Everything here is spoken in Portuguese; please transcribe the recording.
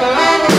Música